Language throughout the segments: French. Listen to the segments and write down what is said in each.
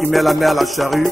qui met la main à la charrue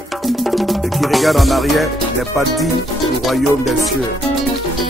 et qui regarde en arrière n'est pas dit du royaume des cieux.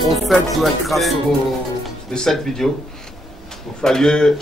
Au fait, jouer grâce au... de cette vidéo, vous saluer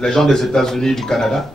les gens des États-Unis et du Canada.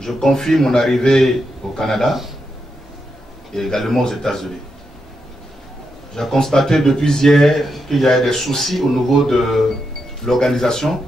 Je confie mon arrivée au Canada et également aux États-Unis. J'ai constaté depuis hier qu'il y a des soucis au niveau de l'organisation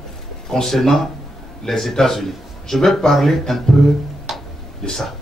concernant les États-Unis. Je vais parler un peu de ça.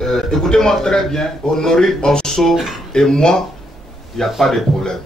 Euh, écoutez-moi très bien, Honoré Osso et moi, il n'y a pas de problème.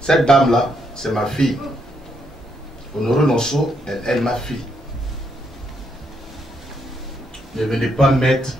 Cette dame-là, c'est ma fille. Honoré Osso, elle est ma fille. Ne venez pas mettre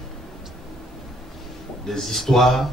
des histoires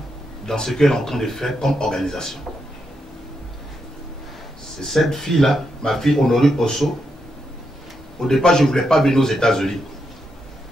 dans ce qu'elle est en train de faire comme organisation. C'est cette fille-là, ma fille Honoré Osso. Au départ, je ne voulais pas venir aux États-Unis.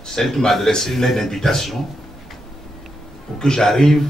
C'est elle qui m'a adressé une invitation pour que j'arrive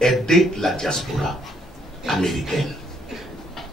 aider la diaspora américaine.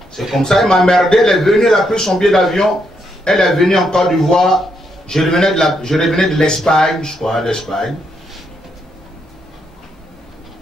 C'est comme ça, elle m'a merdé, elle est venue, elle a pris son billet d'avion, elle est venue en Côte d'Ivoire, je revenais de l'Espagne, je crois, l'Espagne.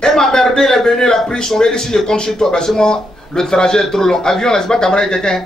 Elle m'a merdé, elle est venue, elle a pris son billet, si je compte chez toi, parce que moi, le trajet est trop long. Avion, là, c'est pas camarade quelqu'un.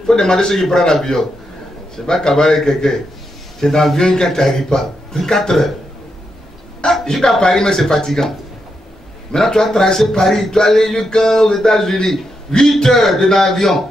Il faut demander si il prend l'avion. C'est pas camarade quelqu'un. C'est dans l'avion quand tu n'arrives pas. 24 heures. Ah, jusqu'à Paris, mais c'est fatigant. Maintenant, tu as tracé Paris, tu as allé jusqu'aux États-Unis. 8 heures de l'avion.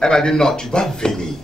Elle m'a dit non, tu vas venir.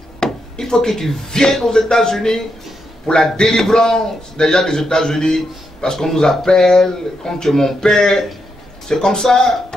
Il faut que tu viennes aux États-Unis pour la délivrance déjà des États-Unis. Parce qu'on nous appelle, comme tu es mon père. C'est comme ça.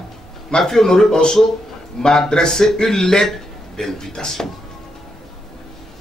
Ma fille Honorée Osso m'a adressé une lettre d'invitation.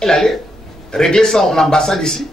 Elle allait régler ça en ambassade ici.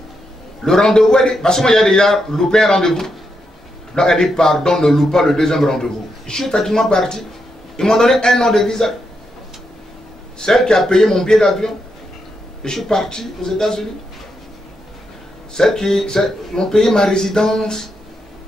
Le rendez-vous, elle dit, parce que moi, il y a déjà loupé un rendez-vous. Donc, elle dit, pardon, ne loupe pas le deuxième rendez-vous. Je suis effectivement parti. Ils m'ont donné un an de visa. Celle qui a payé mon billet d'avion. Je suis parti aux États-Unis. Celle qui m'ont payé ma résidence.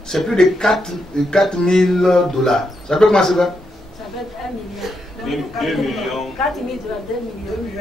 C'est plus de 4, 4 000 dollars. Ça peut comment ça va? Ça va être 1 million. 2 millions. 4 000 dollars, 2 millions.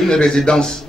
Une résidence.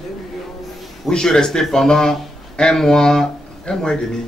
Oui, je suis resté pendant un mois, un mois et demi.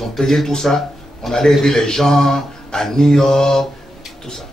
Ont payé tout ça. On allait aider les gens à New York, tout ça.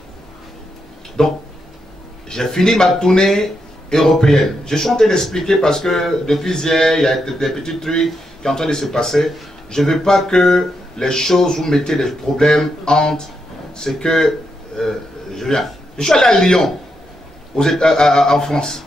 Donc, j'ai fini ma tournée européenne. Je suis en train d'expliquer parce que depuis hier, il y a des petits trucs qui sont en train de se passer. Je ne veux pas que les choses vous mettez des problèmes entre ce que euh, je viens. Je suis allé à Lyon, en France.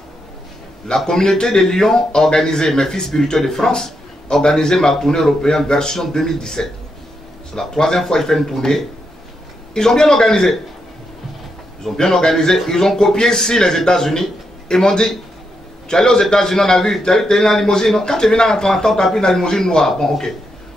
La communauté de Lyon a organisé, mes fils spirituels de France, organisé ma tournée européenne version 2017. C'est la troisième fois que je fais une tournée. Ils ont bien organisé. Ils ont bien organisé. Ils ont copié ici les États-Unis. Ils m'ont dit, tu es allé aux États-Unis, on a vu, tu es allé dans la limousine. Quand tu es venu en Atlanta, tu as pris la limousine noire. Bon, ok.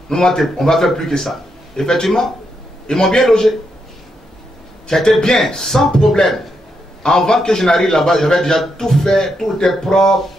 Nous, on va faire plus que ça. Effectivement, ils m'ont bien logé. C'était bien, sans problème. Avant que je n'arrive là-bas, j'avais déjà tout fait, tout était propre.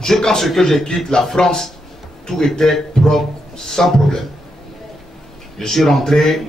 Jusqu'à ce que je quitte la France, tout était propre, sans problème. Je suis rentré,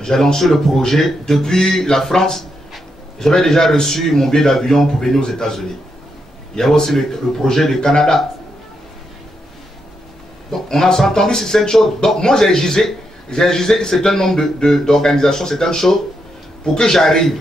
j'ai lancé le projet. Depuis la France, j'avais déjà reçu mon billet d'avion pour venir aux États-Unis. Il y a aussi le, projet du Canada. Donc, on a entendu sur cette chose. Donc, moi, j'ai gisé, j'ai gisé un nombre d'organisations, c'est une chose pour que j'arrive.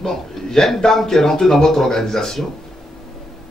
Bon, il y a une dame qui est rentrée dans votre organisation.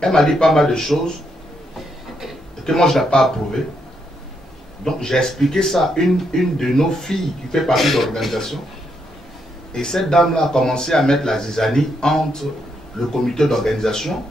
Elle m'a dit pas mal de choses que moi, je n'ai pas approuvé. Donc, j'ai expliqué ça à une, une de nos filles qui fait partie de l'organisation. Et cette dame-là a commencé à mettre la zizanie entre le comité d'organisation.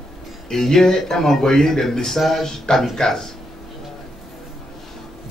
Et hier, elle m'a envoyé des messages kamikazes.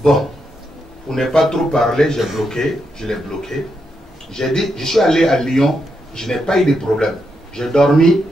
Bon, pour ne pas trop parler, j'ai bloqué, je l'ai bloqué. J'ai dit, je suis allé à Lyon, je n'ai pas eu de problème. J'ai dormi,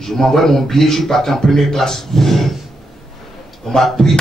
je m'envoie mon billet, je suis parti en première classe. On m'a pris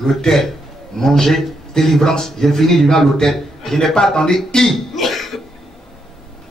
l'hôtel, manger, délivrance. J'ai fini devant l'hôtel. Je n'ai pas attendu I.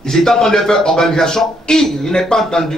Ils étaient en train de faire organisation I. Je n'ai pas entendu.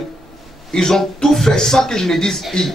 Ils ont tout fait sans que je ne dise I.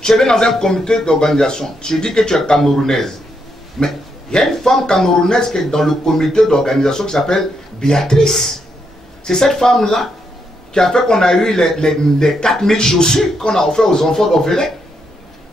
Tu es dans un comité d'organisation. Tu dis que tu es camerounaise. Mais il y a une femme camerounaise qui est dans le comité d'organisation qui s'appelle Béatrice. C'est cette femme-là qui a fait qu'on a eu les, les, les 4000 chaussures qu'on a offert aux enfants d'orphelins.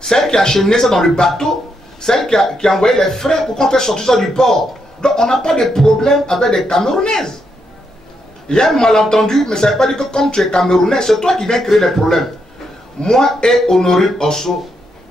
Celle qui a acheminé ça dans le bateau. Celle qui a, qui envoyé les frères pour qu'on fasse sortir ça du port. Donc on n'a pas de problème avec les Camerounaises. Il y a un malentendu, mais ça ne veut pas dire que comme tu es Camerounais, c'est toi qui viens créer les problèmes. Moi et Honorine Osso,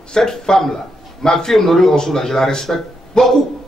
cette femme-là, ma fille Honorine Osso, là, je la respecte beaucoup.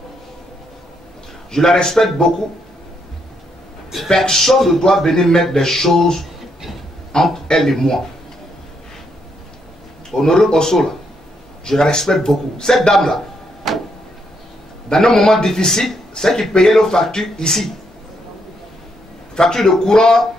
Je la respecte beaucoup. Personne ne doit venir mettre des choses entre elle et moi. Honorine Osso, je la respecte beaucoup. Cette dame-là, dans un moment difficile, c'est qui payait nos factures ici. Facture de courant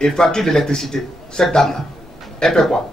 et facture d'électricité. Cette dame-là, elle fait quoi?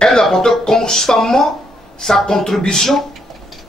Elle apporte constamment sa contribution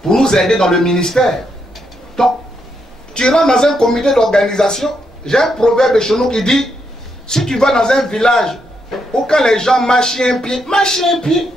pour nous aider dans le ministère. Donc, tu rentres dans un comité d'organisation, j'ai un proverbe chez nous qui dit, si tu vas dans un village où quand les gens marchent un pied, marche un pied.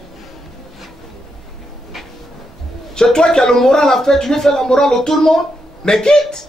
C'est toi qui as le moral à faire, tu veux faire la morale à tout le monde, mais quitte.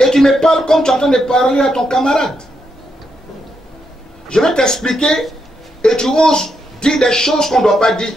Et tu me parles comme tu es en train de parler à ton camarade. Je vais t'expliquer et tu oses dire des choses qu'on ne doit pas dire.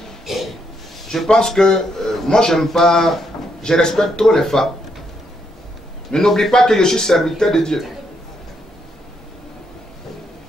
Je pense que euh, moi, j'aime pas, je respecte trop les femmes. Mais n'oublie pas que je suis serviteur de Dieu.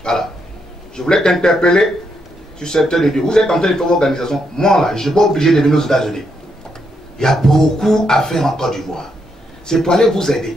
Voilà. Je voulais t'interpeller sur de Dieu. Vous êtes en train de faire une organisation. Moi, là, je ne suis pas obligé de venir aux États-Unis. Il y a beaucoup à faire en Côte d'Ivoire. C'est pour aller vous aider.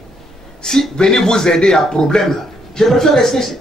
Si venez vous aider à problème là, je préfère rester ici.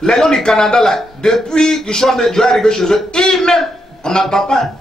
Les gens du Canada là, depuis que je suis arrivé chez eux, ils même, on n'entend pas.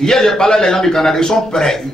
Hier j'ai parlé à les gens du Canada, ils sont prêts.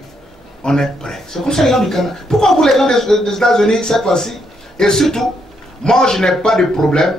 On est prêts. C'est comme ça les gens du Canada. Pourquoi vous les gens des États-Unis cette fois-ci? Et surtout, moi je n'ai pas de problème.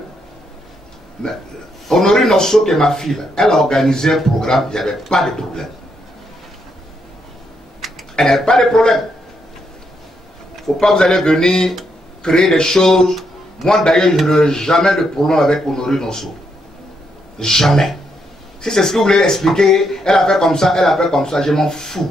Mais Honorine Osso, qui est ma fille, elle a organisé un programme, il n'y avait pas de problème. Elle n'avait pas de problème faut pas vous allez venir créer des choses. Moi d'ailleurs, je n'ai jamais de problème avec Honoré Nosso. Jamais. Si c'est ce que vous voulez expliquer, elle a fait comme ça, elle a fait comme ça, je m'en fous.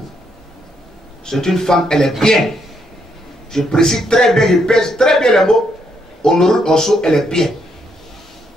C'est une femme, elle est bien. Je précise très bien, je pèse très bien les mots. Honoré Nosso, elle est bien.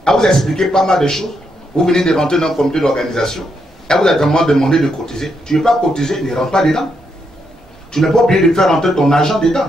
Elle vous a expliqué pas mal de choses. Vous venez de rentrer dans un comité d'organisation. Elle vous a demandé de cotiser. Tu ne veux pas cotiser, ne rentre pas dedans. Tu n'es pas obligé de faire rentrer ton argent dedans.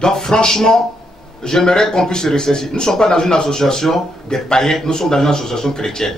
Donc franchement, j'aimerais qu'on puisse ressaisir. Nous ne sommes pas dans une association des païens, nous sommes dans une association chrétienne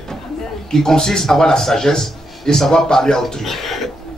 qui consiste à avoir la sagesse et savoir parler à autrui.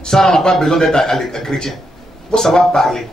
Ça, on n'a pas besoin d'être chrétien. Il faut savoir parler.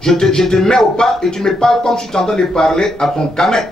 Je te, je te, mets au pas et tu me parles comme tu entends de parler à ton gamin.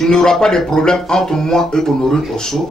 Tu n'auras pas de problème entre moi et Honorine Osso.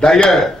D'ailleurs,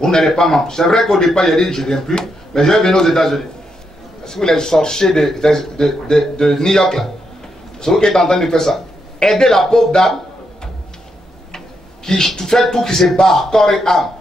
vous n'allez pas m'en... C'est vrai qu'au départ, il a dit je ne viens plus, mais je vais venir aux États-Unis. Est-ce que vous les sorciers de, de, de, New York là C'est vous qui êtes en train de faire ça. Aider la pauvre dame qui fait tout qui se bat, corps et âme.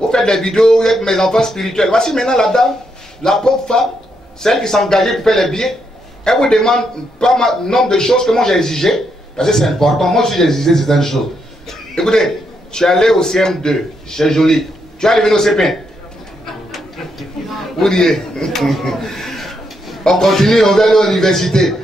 Vous faites des vidéos avec mes enfants spirituels. Voici maintenant la dame, la pauvre femme, celle qui s'est engagée pour faire les billets. Elle vous demande pas mal nombre de choses que moi j'ai exigé. Parce que c'est important. Moi j'ai exigé certaines choses. Écoutez, tu es allé au CM2, c'est joli. Tu es allé venir au CP. Vous dites. On continue, on va aller à l'université.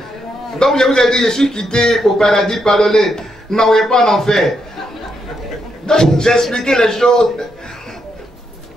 Donc je vous ai dit, je suis quitté au paradis parler. Ne m'envoyez pas en enfer. Donc j'ai expliqué les choses.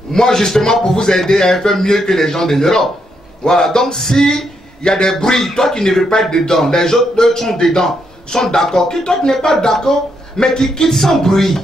Moi justement pour vous aider à faire mieux que les gens de l'Europe. Voilà, donc si il y a des bruits, toi qui ne veux pas être dedans, les autres sont dedans, sont d'accord. Qui toi qui n'es pas d'accord, mais qui quitte sans bruit.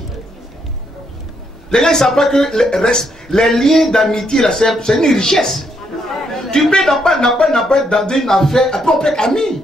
Les gens ne savent pas que les, les liens d'amitié, c'est une richesse. Tu peux n'as pas, n'a pas, n'a pas dans une affaire, après on peut être ami.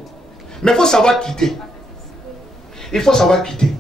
Mais il faut savoir quitter. Il faut savoir quitter.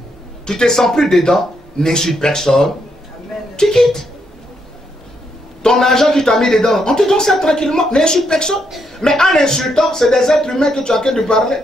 Tu te sens plus dedans, n'insulte personne. Tu quittes. Ton argent qui t'a mis dedans, on te donne ça tranquillement, n'insulte personne. Mais en insultant, c'est des êtres humains que tu as en de parler.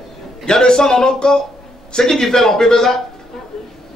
Il y a du sang dans nos corps. C'est qui qui fait, on peut faire ça?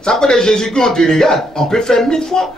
Ça peut être Jésus qui on te regarde, on peut faire mille fois.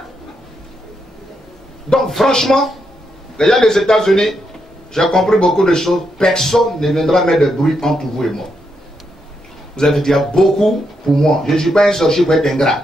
Donc franchement, les gens des États-Unis, j'ai compris beaucoup de choses. Personne ne viendra mettre de bruit entre vous et moi. Vous avez dit beaucoup pour moi. Je ne suis pas un sorcier pour être ingrat.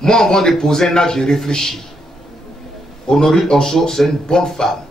Moi, avant de poser un âge, j'ai réfléchi. Honorine Osso, c'est une bonne femme.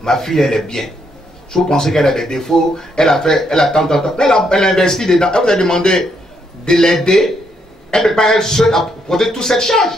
Ma fille, elle est bien. Vous pensez qu'elle a des défauts, elle a fait, elle a tant, tant, tant. Elle a, elle a investi dedans. Elle vous a demandé de l'aider. Elle ne peut pas elle seule porter toute cette charge.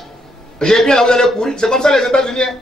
J'ai bien vous allez courir. C'est comme ça les États-Unis. hein.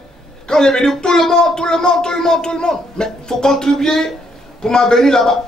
Quand j'ai venu, tout le monde, tout le monde, tout le monde, tout le monde. Mais il faut contribuer pour ma venue là-bas.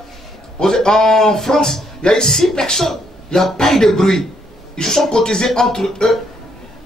En France, il y a eu six personnes. Il n'y a pas eu de bruit. Ils se sont cotisés entre eux.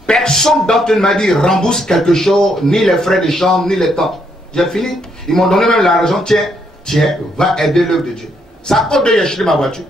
Personne d'entre eux ne m'a dit rembourse quelque chose, ni les frais de chambre, ni les temps. J'ai fini. Ils m'ont donné même l'argent. Tiens, tiens, va aider l'œuvre de Dieu. Ça coûte de acheter ma voiture.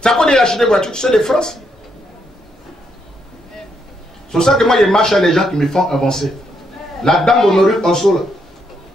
Ça coûte de acheter une voiture. C'est de France. C'est pour ça que moi, je marche à les gens qui me font avancer. La dame Honorine Osso, là,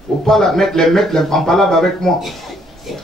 faut pas la mettre, les mettre en palabre avec moi.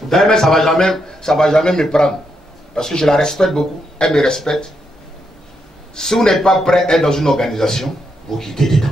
D'ailleurs, ça va jamais, ça va jamais me prendre. Parce que je la respecte beaucoup. Elle me respecte. Si vous n'êtes pas prêt à être dans une organisation, vous quittez dedans.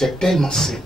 C'est tellement simple.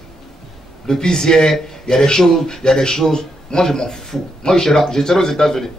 Depuis hier, il y a des choses, il y a des choses. Moi, je m'en fous. Moi, je serai, aux États-Unis.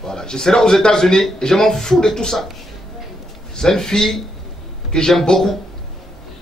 Voilà. Je serai aux États-Unis et je m'en fous de tout ça. C'est une fille que j'aime beaucoup.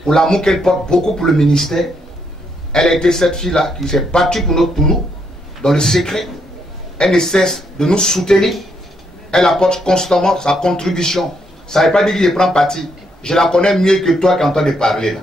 Pour l'amour qu'elle porte beaucoup pour le ministère. Elle a été cette fille-là qui s'est battue pour pour nous, dans le secret. Elle ne cesse de nous soutenir. Elle apporte constamment sa contribution. Ça ne veut pas dire que je prends parti. Je la connais mieux que toi qui entends de parler là.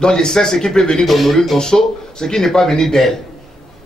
Donc je sais ce qui peut venir d'honorer nos sauts, ce qui n'est pas venu d'elle.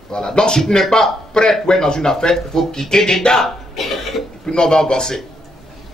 Voilà. Donc si tu n'es pas prêt pour être dans une affaire, il faut quitter dedans. Puis nous on va avancer.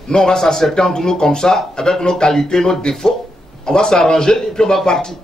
Nous on va s'accepter entre nous comme ça, avec nos qualités, nos défauts. On va s'arranger et puis on va partir.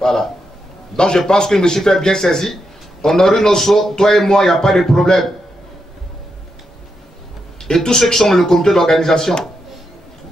Voilà. Donc je pense que je me suis fait bien saisi. Honoré Nosso, toi et moi, il n'y a pas de problème. Et tous ceux qui sont dans le comité d'organisation,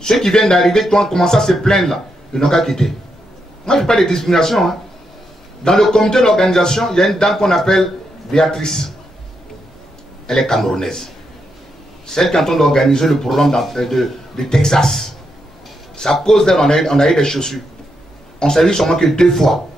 ceux qui viennent d'arriver, qui ont commencé à se plaindre là, ils n'ont qu'à quitter. Moi, je pas de discrimination. hein. Dans le comité d'organisation, il y a une dame qu'on appelle Béatrice. Elle est camerounaise. Celle qui est en train d'organiser le programme de, Texas. C'est à cause d'elle on a eu des chaussures. On s'est vu seulement que deux fois.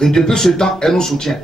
Et depuis ce temps, elle nous soutient.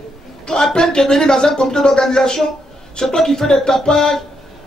Toi, à peine tu es venu dans un comité d'organisation, c'est toi qui fais des tapages,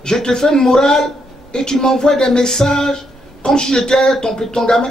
je te fais une morale et tu m'envoies des messages comme si j'étais ton, ton gamin.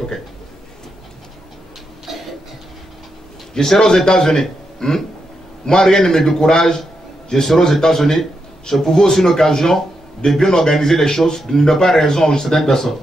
Ok. Je serai aux États-Unis. Hmm? Moi, rien ne me décourage. Je serai aux États-Unis. Je pouvais aussi une occasion de bien organiser les choses, de ne pas raison à certaines personnes.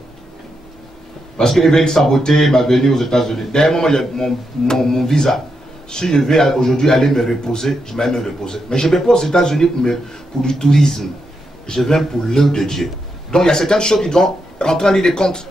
Parce qu'ils veulent saboter ma venue aux États-Unis. Derrière moi, mon, mon- mon visa. Si je vais aujourd'hui aller me reposer, je vais me reposer. Mais je ne vais pas aux États-Unis pour, pour du tourisme. Je viens pour l'œuvre de Dieu. Donc il y a certaines choses qui doivent rentrer en ligne de compte.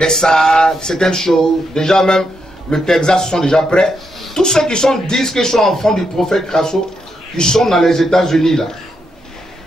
Des sacs, certaines choses. Déjà même, le Texas sont déjà prêts. Tous ceux qui sont, disent qu'ils sont enfants du prophète Crasso, qui sont dans les États-Unis là.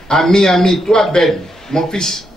À Miami, toi Ben, mon fils,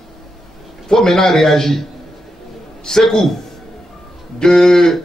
il faut maintenant réagir. Sekou, de,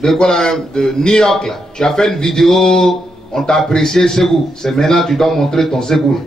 de, quoi de New York, là, tu as fait une vidéo, on t'a apprécié, Sekou. C'est maintenant tu dois montrer ton Sekou.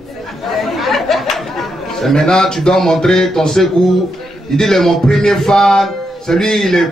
C'est maintenant tu dois montrer ton Sekou. Il dit, mon premier fan. C'est lui, il est.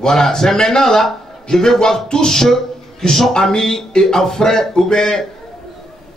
Voilà. C'est maintenant là, je vais voir tous ceux qui sont amis et frères ou bien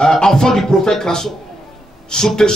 euh, enfants du prophète Crasso. Sortez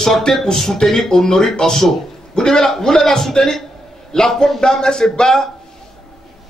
pour soutenir Honorine Osso. Vous devez la, vous voulez la soutenir? La pauvre dame, elle se bat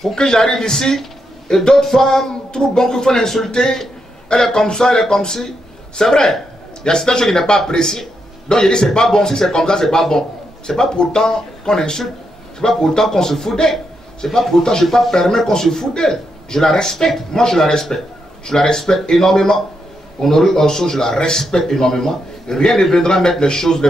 pour que j'arrive ici. Et d'autres femmes trouvent bon qu'il faut l'insulter. Elle est comme ça, elle est comme ci. C'est vrai. Il y a certaines choses qui n'est pas appréciées. Donc il dit c'est pas bon. Si c'est comme ça, c'est pas bon. C'est pas pour autant qu'on insulte. C'est pas pour autant qu'on se fout d'elle. C'est pas pour autant, je ne pas qu'on se fout d'elle. Je la respecte. Moi, je la respecte. Je la respecte énormément. Honoré Orso, je la respecte énormément. Rien ne viendra mettre les choses, les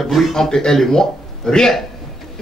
bruits entre elle et moi. Rien.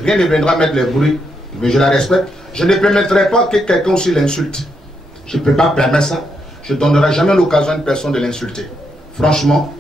Rien ne viendra mettre les bruits. Mais je la respecte. Je ne permettrai pas que quelqu'un aussi l'insulte. Je ne peux pas permettre ça. Je ne donnerai jamais l'occasion à une personne de l'insulter. Franchement.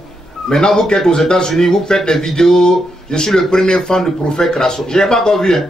Maintenant, vous qui êtes aux États-Unis, vous faites des vidéos. Je suis le premier fan du prophète Crasso. Je n'ai pas encore vu. hein.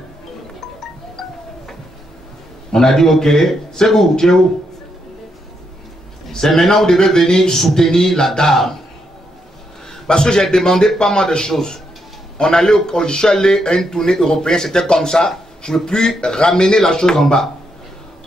On a dit, ok, c'est vous, tu es où? C'est maintenant vous devez venir soutenir la dame. Parce que j'ai demandé pas mal de choses. On allait je suis allé à une tournée européenne, c'était comme ça. Je ne veux plus ramener la chose en bas.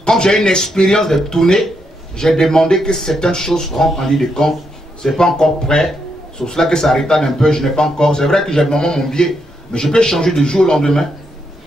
Comme j'ai une expérience de tournée, j'ai demandé que certaines choses rentrent en ligne de compte. Ce n'est pas encore prêt. C'est cela que ça retarde un peu. Je n'ai pas encore. C'est vrai que j'ai vraiment mon billet. Mais je peux changer du jour au lendemain.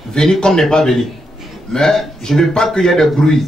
Venir comme n'est pas venu. Mais je ne veux pas qu'il y ait des bruits.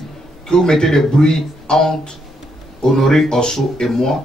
que vous mettez des bruits entre Honoré Osso et moi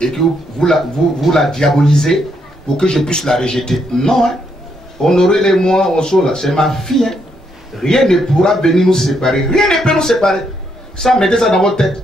et que vous, la, vous, vous la diabolisez pour que je puisse la rejeter. Non, hein. Honoré les moi, Osso, c'est ma fille. Hein. Rien ne pourra venir nous séparer. Rien ne peut nous séparer. Ça, mettez ça dans votre tête.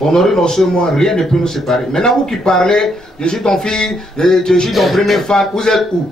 Honoré Osso, moi, rien ne peut nous séparer. Maintenant, vous qui parlez, je suis ton fils, je suis ton premier fan, vous êtes où?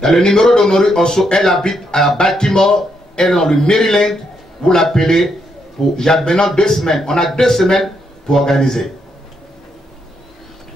Dans le numéro d'Honoré Osso, elle habite à Baltimore, elle est dans le Maryland. Vous l'appelez pour. Maintenant deux semaines. On a deux semaines pour organiser.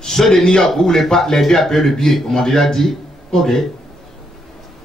Ceux de New York, vous ne voulez pas l'aider à payer le billet. On m'a déjà dit, ok.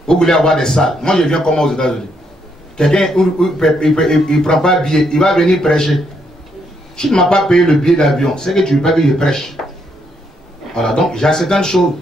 Vous voulez avoir des salles. Moi, je viens comment aux États-Unis? Quelqu'un, il ne prend pas le billet, il va venir prêcher. Tu ne m'as pas payé le billet d'avion, c'est que tu ne veux pas que je prêche. Voilà, donc j'ai certaines choses.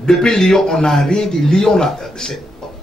Depuis Lyon, on n'a rien dit. Lyon,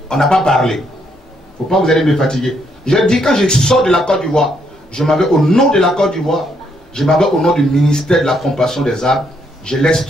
on n'a pas parlé. Il ne faut pas vous allez me fatiguer. Je dis, quand je sors de la Côte d'Ivoire, je m'avais au nom de la Côte d'Ivoire, je m'avais au nom du ministère de la compassion des arbres, je laisse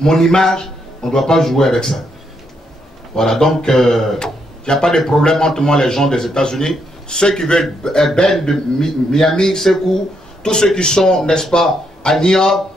mon image, on ne doit pas jouer avec ça. Voilà, donc euh, il n'y a pas de problème entre moi les gens des États-Unis. Ceux qui veulent Ben de Miami, Sekou, tous ceux qui sont, n'est-ce pas, à New York,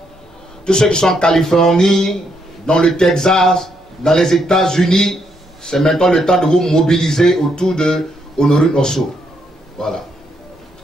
tous ceux qui sont en Californie, dans le Texas, dans les États-Unis, c'est maintenant le temps de vous mobiliser autour de Honorine. Voilà.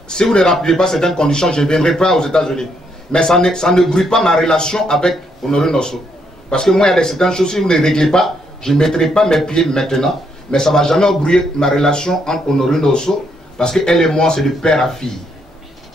Si vous ne remplissez pas certaines conditions, je ne viendrai pas aux États-Unis. Mais ça ne, ça ne brûle pas ma relation avec Honorine Osso. Parce que moi, il y a certaines choses, si vous ne réglez pas, je ne mettrai pas mes pieds maintenant. Mais ça ne va jamais brouiller ma relation entre Honorine Osso. Parce qu'elle et moi, c'est de père à fille.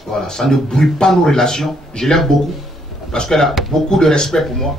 Voilà, ça ne brûle pas nos relations. Je l'aime beaucoup. Parce qu'elle a beaucoup de respect pour moi.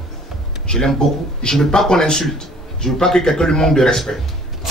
Je l'aime beaucoup. Je ne veux pas qu'on l'insulte. Je ne veux pas que quelqu'un lui manque de respect.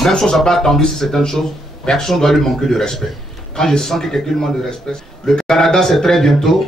Même si on n'a pas attendu sur certaines choses, personne doit lui manquer de respect. Quand je sens que quelqu'un lui manque de respect, le Canada c'est très bientôt.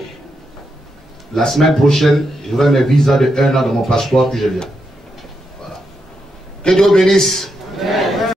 La semaine prochaine, j'aurai mes visas de un an dans mon passeport puis je viens. Voilà. Que Dieu bénisse.